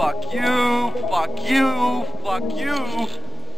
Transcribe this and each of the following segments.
fuck you, fuck you, fuck you,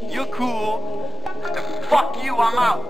you're cool, fuck you, I'm out.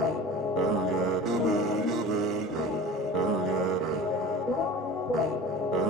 Oh,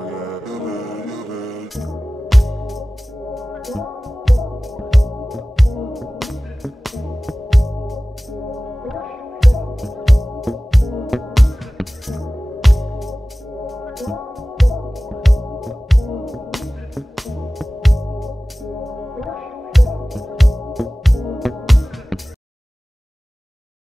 yeah.